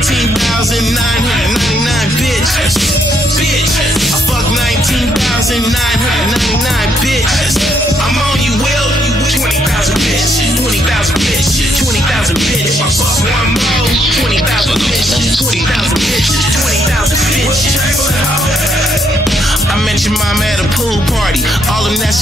19,999 bitches. Bitch, I fuck 19,999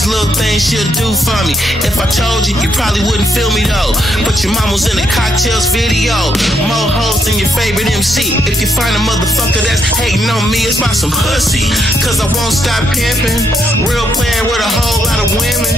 Little things she'll do for me. If I told you, you probably wouldn't feel me though. But your mom was in the Cocktales video. More hoes than your favorite MC. If you find a motherfucker that's hating on me, it's about some pussy. Cause I won't stop pimping. Real player with a whole lot of women.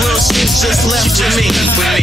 Real shit's just left to me.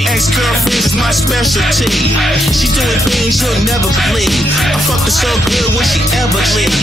Ex girlfriend is my specialty. She doing things you'll never believe. I fucked her so good, would she ever leave?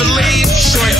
Short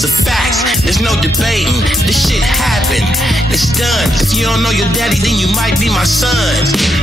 It's a fact, there's no debating. This shit happened, it's done. If you don't know your daddy, then you might be my son.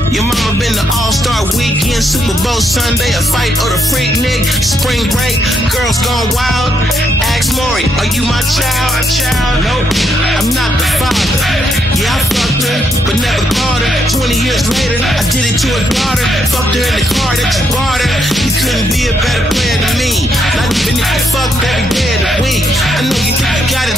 Your mama been the All Star Weekend, Super Bowl Sunday, a fight or the Freaknik, spring break, girls gone wild. Ask Maury, are you my child? child? Nope, I'm not the father. Yeah, I fucked her, but never caught her. 20 years later, I did it to a daughter. Fucked her in the car that you bought her. You couldn't be a better player than me. Not even if you fucked every day of the week. I know you you got it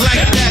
like that,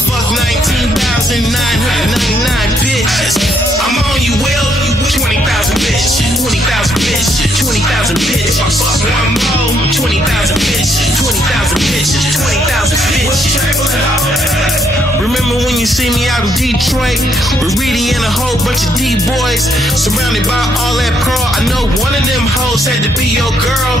Remember when you see me out in Detroit with Reedy and a whole bunch of D boys surrounded by all that pearl? I know one of them hoes had to be your girl.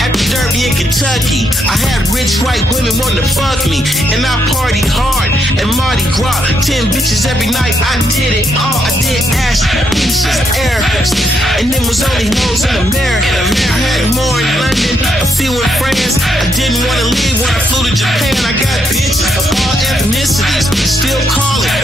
At the Derby in Kentucky, I had rich white women wanting to fuck me, and I partied hard at Mardi Gras. Ten bitches every night, I did it all. I did Ash, Pieces, Erica's, and them was only hoes in America. I had more in London, a few in France. I didn't want to leave when I flew to Japan.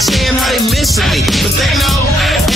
Saying how they me, but they know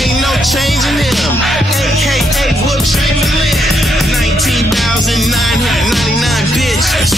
ain't no changing them. AKA Wilt Chamberlain, 19,999 bitches.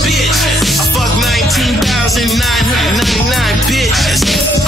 Bitches, I fuck 19,999 bitches.